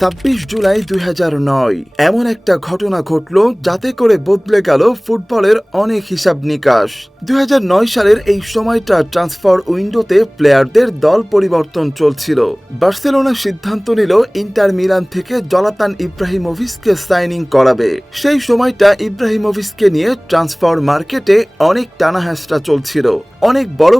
ছাব্বিশ জুলাই দুই হাজার নয়। এমন একটা ঘটনা ঘটল যাতে করে বদলে গেল ফুটবলের অনেক হিসাব নিকাশ। দুই হাজার নয় সালের এই সময়টা ট্রান্সফার উইন্ডোতে প্লেয়ারদের দল পরিবর্তন চলছিল। বার্সেলোনা সিদ্ধান্ত নিল ইন্টার মিলান থেকে জলাতান ইব্রাহিমোভিসকে সাইনিং করাবে। সেই সময়টা ইব্রাহিমোভিসকে নিয়ে ট্রান্সফার মার্কেটে অনেক টানাহেঁচড়া চলছিল। অনেক বড়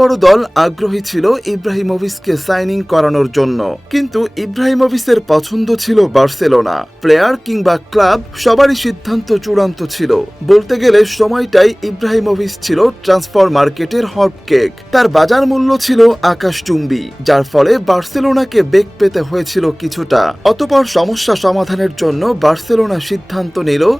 বড় দল আগ্রহী ছিল ইব্রাহিমোভিসকে সাইনিং করানোর জন্য। কিন্তু ইব্রাহিমোভিসের পছন্দ ছিল বার্সেলোনা। প্লেয়ার কিংবা ক্লাব সবারই সিদ্ধান্ত চূড়ান্ত ছিল। বলতে গেলে সময়টাই ইব্রাহিমোভিস ছিল ট্রান্সফার মার্কেটের হট কেক। তার বাজার মূল্য ছিল আকাশচুম্বী, যার ফলে বার্সেলোনাকে বেগ পেতে হয়েছিল কিছুটা। অতপর সমস্যা সমাধানের জন্য বার্সেলোনা সিদ্ধান্ত নিল,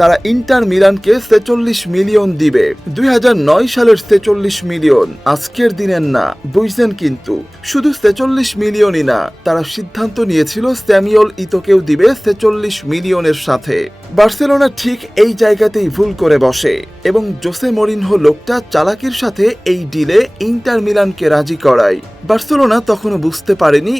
তারা ইন্টার মিলানকে ছেচল্লিশ মিলিয়ন দিবে। দুই হাজার নয় সালের ছেচল্লিশ মিলিয়ন, আজকের দিনের না, বুঝছেন কিন্তু। শুধু ছেচল্লিশ মিলিয়নই না, তারা সিদ্ধান্ত নিয়েছিল স্যামিওল ইতোকেও দিবে ছেচল্লিশ মিলিয়নের সাথে। বার্সেলোনা ঠিক এই জায়গাতেই ভুল করে বসে। এবং জোসে মরিনহো লোকটা চালাকির সাথে এই ডিলে ইন্টার মিলানকে রাজি করায়। বার্সেলোনা তখনও বুঝতে পারেনি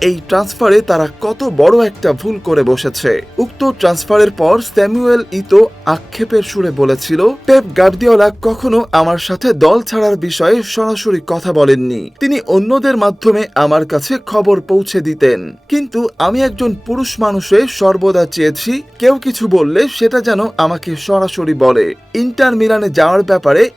এই ট্রান্সফারে তারা কত বড় একটা ভুল করে বসেছে। উক্ত ট্রান্সফারের পর স্যামুয়েল ইতো আক্ষেপের সুরে বলেছিল, পেপ গার্দিওলা কখনো আমার সাথে দল ছাড়ার বিষয়ে সরাসরি কথা বলেননি। তিনি অন্যদের মাধ্যমে আমার কাছে খবর পৌঁছে দিতেন। কিন্তু আমি একজন পুরুষ মানুষে সর্বদা চেয়েছি, কেউ কিছু বললে সেটা যেন আমাকে সরাসরি বলে। ইন্টার মিলানে যাওয়ার ব্যাপারে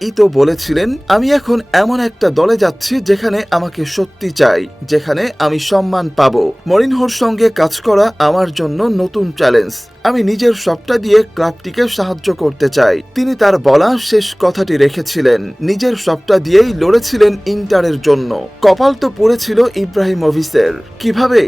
ইতো বলেছিলেন, আমি এখন এমন একটা দলে যাচ্ছি যেখানে আমাকে সত্যি চাই, যেখানে আমি সম্মান পাবো। মরিনহোর সঙ্গে কাজ করা আমার জন্য নতুন চ্যালেঞ্জ। আমি নিজের সবটা দিয়ে ক্লাবটিকে সাহায্য করতে চাই। তিনি তার বলা শেষ কথাটি রেখেছিলেন। নিজের সবটা দিয়েই লড়েছিলেন ইন্টারের জন্য। কপাল তো পড়েছিল ইব্রাহিমোভিসের কীভাবে?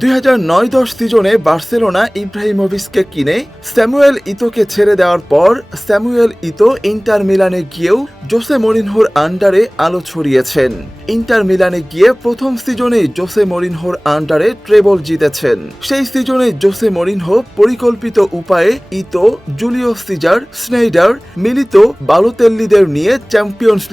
দুই হাজার নয় দশ সিজনে বার্সেলোনা ইব্রাহিম ইব্রাহিমোভিসকে কিনে স্যামুয়েল ইতোকে ছেড়ে দেওয়ার পর স্যামুয়েল ইতো ইন্টার মিলানে গিয়েও জোসে মরিনহোর আন্ডারে আলো ছড়িয়েছেন। ইন্টার মিলানে গিয়ে প্রথম সিজনে জোসে মরিনহোর আন্ডারে ট্রেবল জিতেছেন। সেই সিজনে জোসে মরিনহো পরিকল্পিত উপায়ে ইতো জুলিও সিজার, স্নেইডার, মিলিত, বালোতেল্লিদের নিয়ে চ্যাম্পিয়ন্স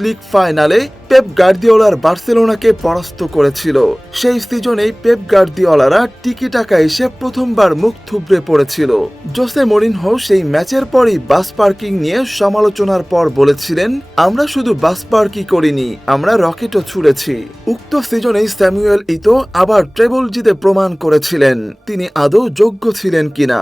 লিগ ফাইনালে পেপ গার্দিওলার বার্সেলোনাকে পরাস্ত করেছিল। সেই সিজনেই পেপ গার্দিওলারা টিকি টাকা এসে প্রথমবার মুখ থুবড়ে পড়েছিল। জোসে মরিনহো সেই ম্যাচের পরই বাস পার্কিং নিয়ে সমালোচনার পর বলেছিলেন, আমরা শুধু বাস পার্কই করিনি, আমরা রকেটও ছুড়েছি। উক্ত সিজনেই স্যামুয়েল ইতো আবার ট্রেবল জিতে প্রমাণ করেছিলেন, তিনি আদৌ যোগ্য ছিলেন কিনা?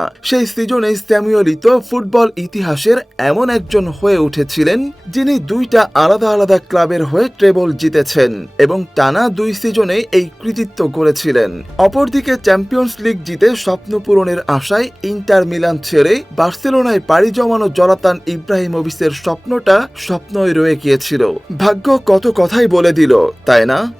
সেই সিজনেই স্যামুয়েল ইতো ফুটবল ইতিহাসের এমন একজন হয়ে উঠেছিলেন, যিনি দুইটা আলাদা আলাদা ক্লাবের হয়ে ট্রেবল জিতেছেন এবং টানা দুই সিজনে এই কৃতিত্ব করেছিলেন। অপরদিকে চ্যাম্পিয়ন্স লিগ জিতে স্বপ্ন পূরণের আশায় ইন্টার মিলান ছেড়ে বার্সেলোনায় পাড়ি জমানো জলাতান ইব্রাহিম ইব্রাহিমোভিসের স্বপ্নটা স্বপ্নই রয়ে গিয়েছিল। ভাগ্য কত কথাই বলে দিল, তাই না?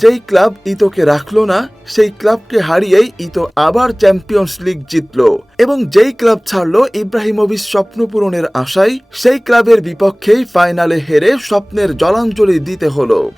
যেই ক্লাব ইতোকে রাখল না সেই ক্লাবকে হারিয়েই ইতো আবার চ্যাম্পিয়ন্স লিগ জিতল। এবং যেই ক্লাব ছাড়ল ইব্রাহিমোভিচ স্বপ্ন পূরণের আশায়, সেই ক্লাবের বিপক্ষেই ফাইনালে হেরে স্বপ্নের জলাঞ্জলি দিতে হলো।